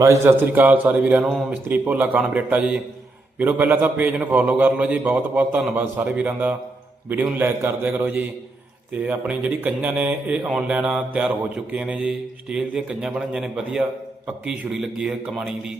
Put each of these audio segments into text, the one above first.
ਬਾਈ ਜੀ, ਸਤਿ ਸ੍ਰੀ ਅਕਾਲ ਸਾਰੇ ਵੀਰਾਂ ਨੂੰ ਮਿਸਤਰੀ ਭੋਲਾ ਖਾਨ ਬਰੇਟਾ ਜੀ। ਵੀਰੋ ਪਹਿਲਾਂ ਤਾਂ ਪੇਜ ਨੂੰ ਫੋਲੋ ਕਰ ਲਓ ਜੀ। ਬਹੁਤ ਬਹੁਤ ਧੰਨਵਾਦ ਸਾਰੇ ਵੀਰਾਂ ਦਾ। ਵੀਡੀਓ ਨੂੰ ਲਾਈਕ ਕਰ ਦਿਆ ਕਰੋ ਜੀ। ਤੇ ਆਪਣੀ ਜਿਹੜੀ ਕੰਨਾਂ ਨੇ ਇਹ ਆਨਲਾਈਨ ਤਿਆਰ ਹੋ ਚੁੱਕੀਆਂ ਨੇ ਜੀ। ਸਟੀਲ ਦੀਆਂ ਕੰਨਾਂ ਬਣਾਈਆਂ ਨੇ ਵਧੀਆ। ਪੱਕੀ ਛੁਰੀ ਲੱਗੀ ਹੈ ਕਮਾਣੀ ਦੀ।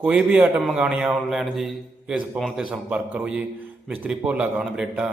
ਕੋਈ ਵੀ ਆਈਟਮ ਮੰਗਾਣੀ ਆ ਆਨਲਾਈਨ ਜੀ ਇਸ ਫੋਨ ਤੇ ਸੰਪਰਕ ਕਰੋ ਜੀ। ਮਿਸਤਰੀ ਭੋਲਾ ਖਾਨ ਬਰੇਟਾ।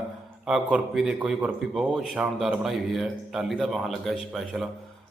ਆ ਖੁਰਪੀ ਦੇਖੋ ਜੀ ਖੁਰਪੀ ਬਹੁਤ ਸ਼ਾਨਦਾਰ ਬਣਾਈ ਹੋਈ ਹੈ। ਟਾਲੀ ਦਾ ਬਾਹਾਂ ਲੱਗਾ ਸਪੈਸ਼ਲ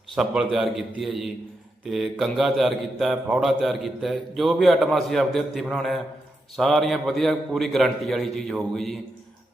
ਸੱਬਲ ਤਿਆਰ ਕੀਤੀ ਹੈ ਜੀ। ਤੇ ਕੰਗਾ ਤਿਆਰ ਕੀਤਾ ਹੈ ਫੌੜਾ ਤਿਆਰ ਕੀਤਾ ਹੈ ਜੋ ਵੀ ਆਈਟਮ ਅਸੀਂ ਆਪਦੇ ਹੱਥੀਂ ਬਣਾਉਣੇ ਆ, ਸਾਰੀਆਂ ਵਧੀਆ, ਪੂਰੀ ਗਾਰੰਟੀ ਵਾਲੀ ਚੀਜ਼ ਹੋਊਗੀ ਜੀ।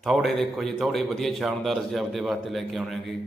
ਥੋੜੇ ਦੇਖੋ ਜੀ, ਥੋੜੇ ਵਧੀਆ ਸ਼ਾਨਦਾਰ ਅਸੀਂ ਆਪਦੇ ਵਾਸਤੇ ਲੈ ਕੇ ਆਉਣੇ ਹੈਗੇ।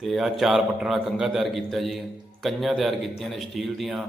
ਤੇ ਆ ਚਾਰ ਪੱਟਣ ਵਾਲਾ ਕੰਗਾ ਤਿਆਰ ਕੀਤਾ ਜੀ ਕੰਨਾਂ ਤਿਆਰ ਕੀਤੀਆਂ ਨੇ ਸਟੀਲ ਦੀਆਂ,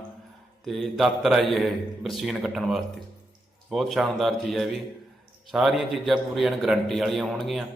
ਤੇ ਦਾਤਰ ਆ ਜੀ ਇਹ ਬਰਸੀਨ ਕੱਟਣ ਵਾਸਤੇ। ਬਹੁਤ ਸ਼ਾਨਦਾਰ ਚੀਜ਼ ਹੈ ਵੀ। ਸਾਰੀਆਂ ਚੀਜ਼ਾਂ ਪੂਰੀਆਂ ਗਾਰੰਟੀ ਵਾਲੀਆਂ ਹੋਣਗੀਆਂ।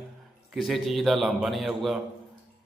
ਕਿਸੇ ਚੀਜ਼ ਦਾ ਲਾਂਭਾ ਨਹੀਂ ਆਊਗਾ।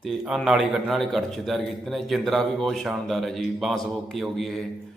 ਤੇ ਆ ਨਾਲੀ ਕੱਢਣ ਵਾਲੇ ਕੜਛੇ ਤਿਆਰ ਕੀਤੇ ਨੇ। ਜਿੰਦਰਾ ਵੀ ਬਹੁਤ ਸ਼ਾਨਦਾਰ ਹੈ ਜੀ, ਬਾਂਸ ਬੋਕੀ ਹੋ ਗਈ ਇਹ।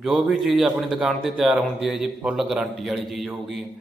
ਜੋ ਵੀ ਚੀਜ਼ ਆਪਣੀ ਦੁਕਾਨ ਤੇ ਤਿਆਰ ਹੁੰਦੀ ਹੈ ਜੀ, ਫੁੱਲ ਗਾਰੰਟੀ ਵਾਲੀ ਚੀਜ਼ ਹੋਊਗੀ।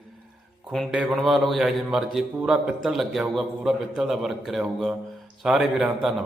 ਖੁੰਡੇ ਬਣਵਾ ਲਓ ਜਾਂ ਜੇ ਮਰਜ਼ੀ, ਪੂਰਾ ਪਿੱਤਲ ਲੱਗਿਆ ਹੋਊਗਾ, ਪੂਰਾ ਪਿੱਤਲ ਦਾ ਵਰਕ ਕਰਿਆ ਹੋਊਗਾ। ਸਾਰੇ ਵੀਰਾਂ ਦਾ ਧੰਨਵਾਦ।